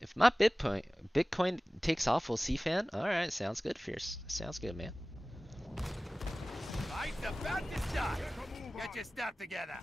If my Bitcoin Bitcoin takes off, we'll see fan. All right, sounds good, Fierce. Sounds good, man. Fight's about to start. Get your stuff together.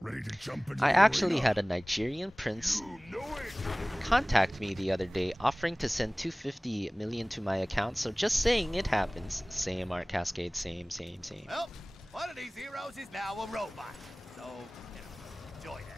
Ready to jump into I actually had a Nigerian prince You know it. contact me the other day offering to send 250 million to my account. So just saying it happens. Same Art Cascade, same, same, same. Well, one of these heroes is now a robot. So, you know, enjoy that.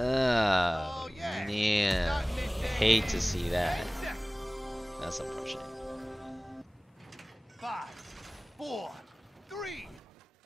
Oh, Oh, yeah. Oh, man. Hate to see that. That's unfortunate. Five, four, three,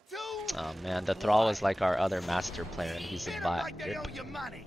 two. Oh man, the Thrall is like our other master player and he's a bot. like they owe you money.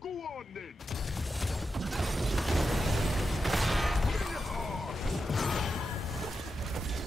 Go on then.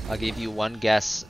I'll give you one guess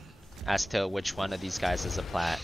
as to which one of these guys is a plat.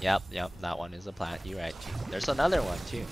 Yep, yep, that one is a plant. You're right. There's another one too.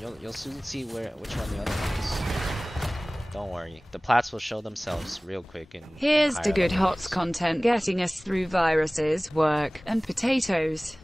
You'll you'll soon see where which one the other one is. Don't worry, the plats will show themselves real quick. In, Here's higher good levels. HOTS content getting us through viruses, work, and potatoes.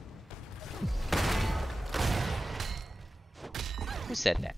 Who said that?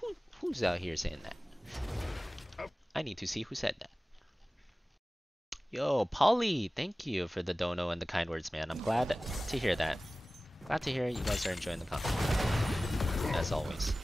Who, who's out here saying that? I need to see who said that. Yo, Polly, thank you for the dono and the kind words, man. I'm glad to hear that. Glad to hear you guys are enjoying the content. As always.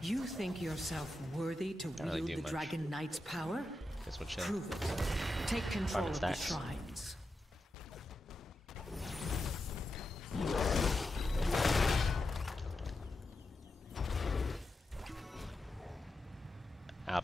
You think yourself worthy to Can't really wield the much. Dragon Knight's power? Guess chill. Prove it. Take control of the stacks.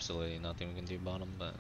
Absolutely nothing we can do bottom, but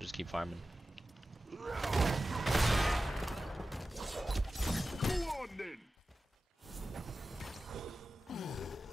just keep farming.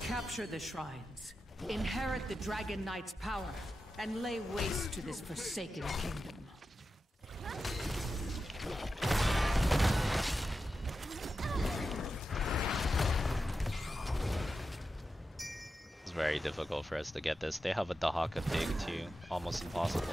Capture the shrines. Inherit the Dragon Knight's power. And lay waste to this forsaken kingdom. Very difficult for us to get this. They have a Dehaka dig too. Almost impossible.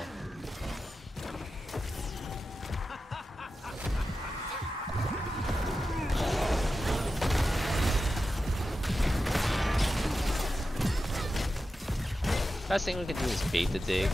Best thing we can do is bait the dig.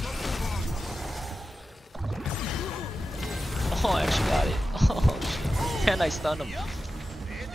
Oh, I actually got it. Oh shit. And I stun him.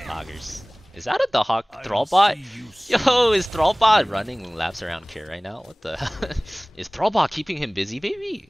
Loggers. Is that a Dahak I Thrallbot? see you soon. Yo, is Thrallbot running laps around Kier right now? What the Is Thrallbot keeping him busy, baby?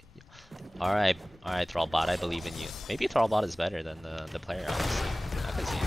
Alright, alright Thrallbot, I believe in you. Maybe Thrallbot is better than the, the player, honestly. I can see it.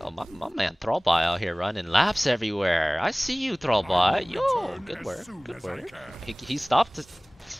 Yo, my, my man Thrallbot out here running laps everywhere. I see you, Thrallbot. Yo, good work, good work. He, he stopped the,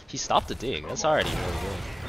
he stopped the dig. That's already really good.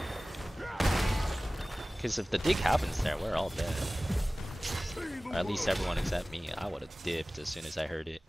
Because if the dig happens there, we're all dead. Or at least everyone except me. I would have dipped as soon as I heard it.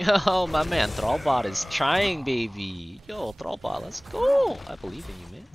Yo, oh, my man Thrallbot is trying, baby. Yo, Thrallbot, let's go. I believe in you, man.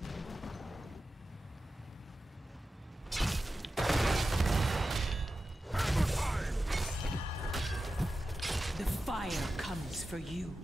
The fire comes for you.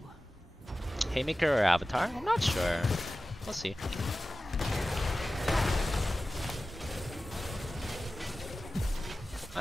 Haymaker or Avatar? I'm not sure. We'll see.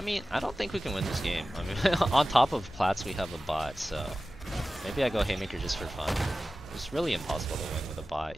Mean, I don't think we can win this game. I mean, on top of Plats, we have a bot, so maybe I go Haymaker just for fun. It's really impossible to win with a bot,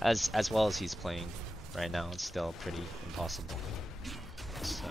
as as well as he's playing right now. It's still pretty impossible. So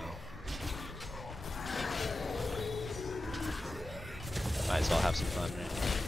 might as well have some fun, right?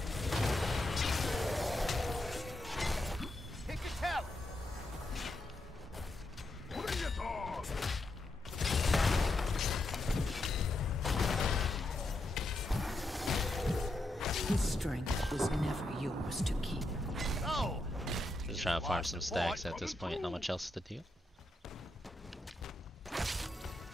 trying to farm some stacks at this point, not much else to do.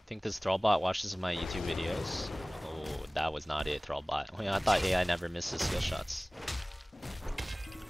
I think this Thrallbot watches my YouTube videos. Oh, that was not it, Thrallbot. I thought AI never misses skill shots.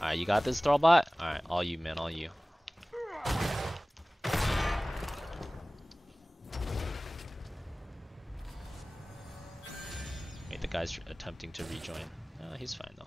Alright, you got this, Thrallbot? Alright, all you, man, all you. Attempting to rejoin. Uh, he's fine, though.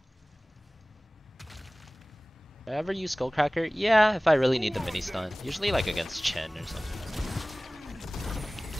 I ever use Skullcracker? Yeah, if I really need the mini stun. Usually like against Chen or something.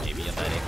Maybe a medic.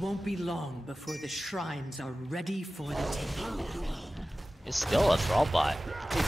Won't be long before the shrines are ready for the taking. It's still a Thrallbot.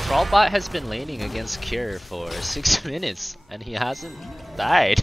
Thrallbot has been laning against Cure for 6 minutes, and he hasn't died.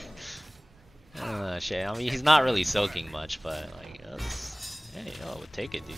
uh, shit, I mean, he's not really soaking much, but, like, that's... Hey, oh, would take it, dude.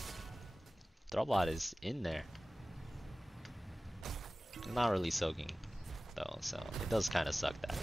Thrallbot is in there. Not really soaking, though, so it does kind of suck that.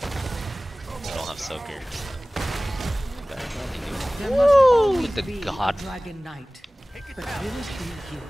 I don't have soaker. But nothing new. Woo! must The god- dragon knight. But will it be you?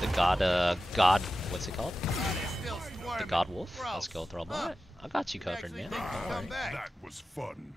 The god, uh, god, what's it called? They're still squirming. The god wolf? Gross. Let's go Thrallbot. Huh. I got you covered, Actually man. think Don't you worry. come back. That was fun.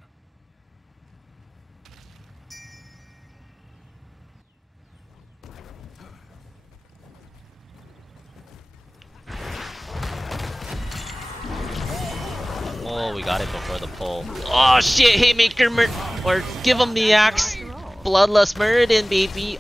Oh, we got it before the pull. Oh shit, Haymaker Mur- or give him the axe. Bloodlust Muradin, baby.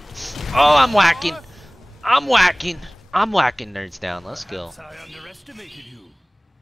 Oh, I'm whacking. I'm whacking. I'm whacking nerds down. Let's go.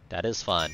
That is fun.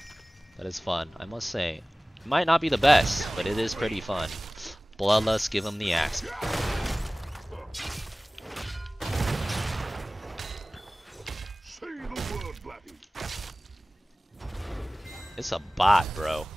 That is fun. I must say, it might not be the best, but it is pretty fun. Bloodlust, give him the axe. It's a bot, bro.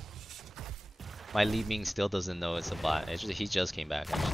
My Li Ming still doesn't know it's a bot. It's just, he just came back. Wow.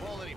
Pull any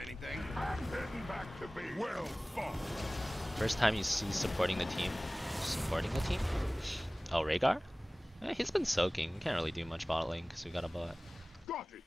punches or anything. Heading back to be well fought. First time you see supporting the team. Supporting the team? Oh, Rehgar? Eh, he's been soaking. Can't really do much bot lane because we got a bot. Got it.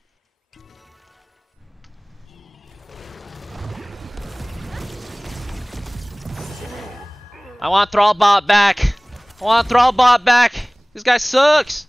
I want Thrallbot back! I want Thrallbot back! This guy sucks!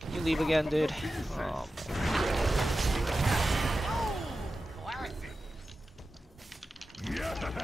Can you leave again, dude? Oh,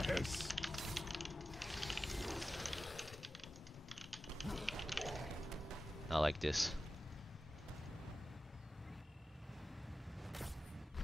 Yes. not like this.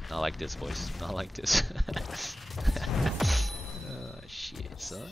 Not like this, boys. Not like this. oh, shit, son.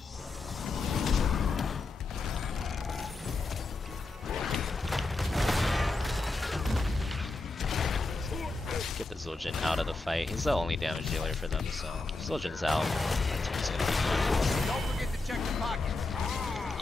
Zul'jin out of the fight. He's the only damage dealer for them, so Zul'jin's out. That team's gonna be fine. Don't forget to check the pocket.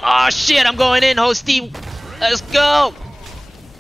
Oh shit, I'm going in, Hosty! Let's go!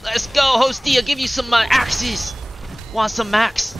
Let's go, Hosty, I'll give you some uh, axes! Want some max?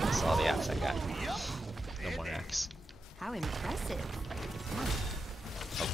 That's all the axe I got. No more axe. How impressive.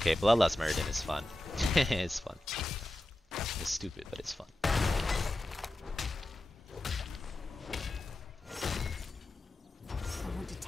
Okay, Bloodlust Muradin is fun. it's fun. It's stupid, but it's fun.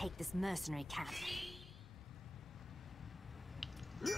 Take this mercenary camp. Say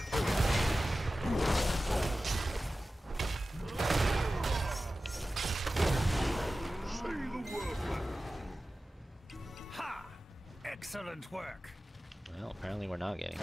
the word, Ha! Excellent work. Well, apparently we're not getting it.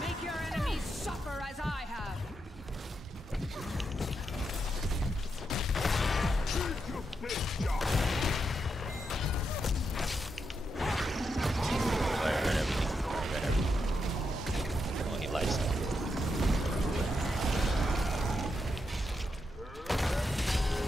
Make your enemies suffer as I have.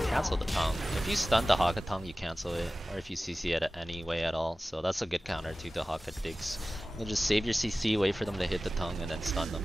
Cancel the tongue. If you stun Dehaka tongue, you cancel it, or if you CC it any way at all. So that's a good counter to Dehaka digs. You can just save your CC, wait for them to hit the tongue, and then stun them.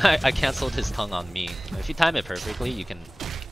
I, I canceled his tongue on me. If you time it perfectly, you can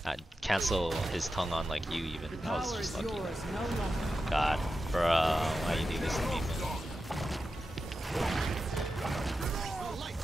uh, cancel his tongue on like you even. I was just lucky. yours no. God, bruh, why you do this to me, man?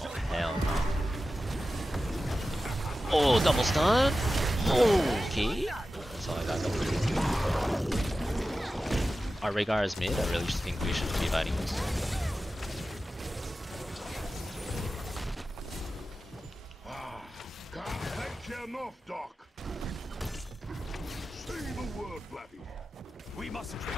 Oh, hell no. Oh, double stun? Okay. That's all I got going. Our Rehgar is mid, I really just think we should be fighting this.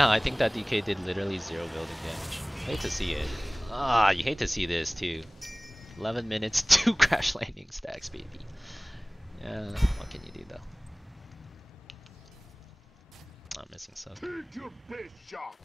Yeah, I think that DK did literally zero building damage. Hate to see it. Ah, you hate to see this too. 11 minutes, 2 crash landing stacks, baby. Yeah, what can you do though? I'm missing stuff. Take your best shot.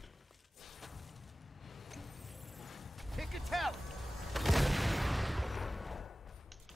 Pick a talent.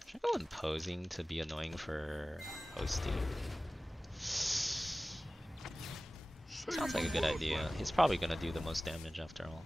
Should I go imposing to be annoying for hosting? Say Sounds like a good idea. He's probably gonna do the most damage after all.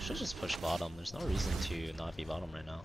Should just push bottom. There's no reason to not be bottom right now.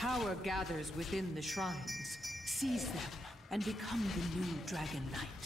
Power gathers within the shrines. Seize them and become the new Dragon Knight.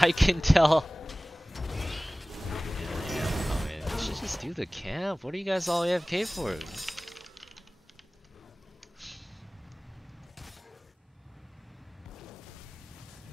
I can tell. Oh, yeah, yeah, I'm coming. We should just do the camp. What are you guys all AFK for?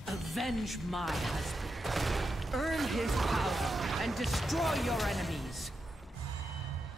Avenge my husband. Earn his power and destroy your enemies.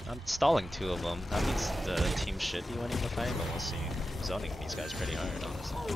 I'm stalling two of them. That means the team should be winning the fight, but we'll see. Zoning these guys pretty hard, honestly.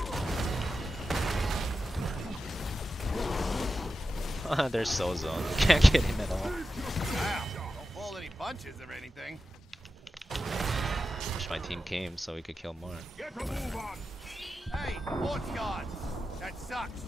They're so zoned. Can't get in at all. Wow. Don't pull any punches or anything. Wish my team came so we could kill more. Get move on. Hey. That sucks.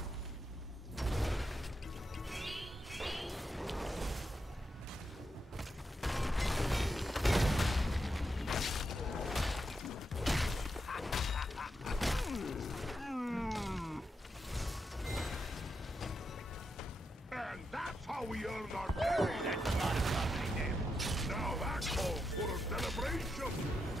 Celebration.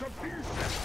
To pieces.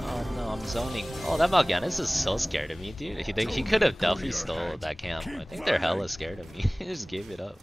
Oh no, I'm zoning. Oh, that Mal'Ganis is so scared of me, dude. He he could have definitely stole that camp. I think they're hella scared of me. he just gave it up.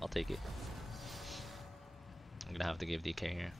I'll take it. I'm gonna have to give DK here.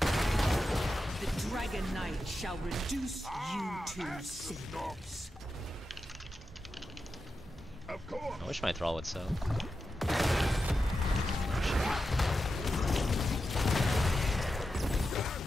The Dragon Knight shall reduce you to cinders. Of course. I wish my thrall would sell.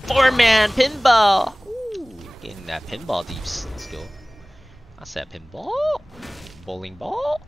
Four man pinball! Ooh, getting that pinball deeps. Let's go. I said pinball. Bowling ball.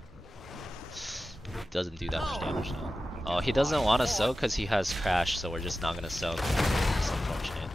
doesn't do that much damage now. Oh, he doesn't want to soak because he has crash, so we're just not gonna soak. It's unfortunate.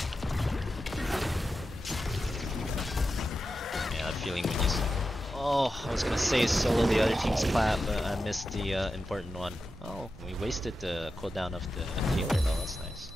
Yeah, that feeling Oh, I was gonna say solo the other team's clap, but I missed the uh, important one. Oh, we wasted the cooldown of the healer though. That's nice.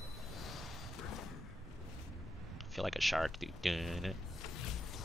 I feel like a shark, dude. Dun it,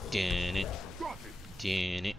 dun it, dun it,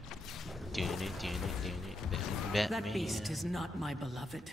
dun it, dun it, dun it. Bat- That beast is not my beloved.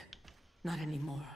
Not anymore.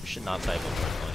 We should not type over.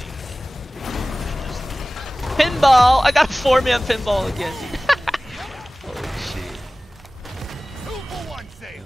Pinball! I got a four-man pinball again. Holy shit. Two for one sale.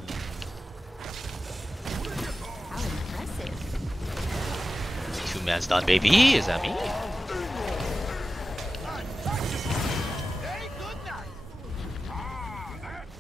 How impressive. Two man's done, baby. Is that me? Hey, good night.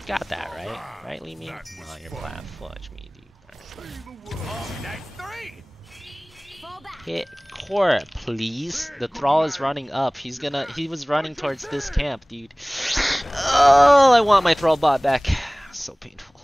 Got that right, right, Lee Me? Oh, you're plat fudge me, dude. Alright. Oh, that's three. Fall back. Hit core, please. The thrall is running up. He's gonna. He was running towards this camp, dude. Oh, I want my thrall bot back. So painful.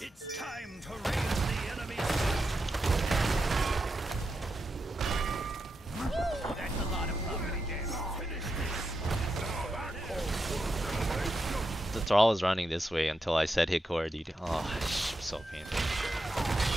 It's time to raise the enemy. That's a lot of property damage. Finish this. The thrall is running this way until I said hit core, dude. Oh, so painful.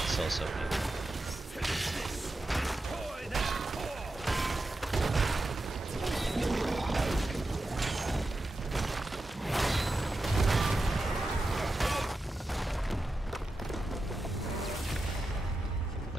So so painful.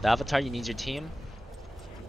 With Avatar, you need your team.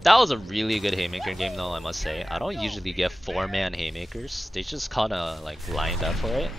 That was a really good Haymaker game though, I must say. I don't usually get four-man Haymakers. They just kinda like lined up for it.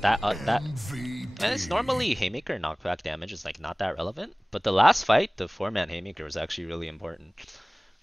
That, uh, that, and it's normally Haymaker knockback damage is like not that relevant. But the last fight, the four-man Haymaker was actually really important.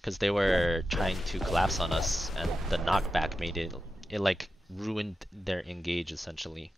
Because they were trying to collapse on us and the knockback made it, it like ruined their engage essentially.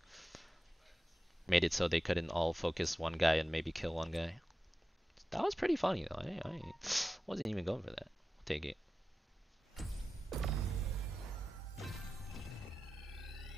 Made it so they couldn't all focus one guy and maybe kill one guy. That was pretty funny though. I, I wasn't even going for that. I'll take it.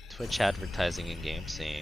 Twitch advertising in game, same.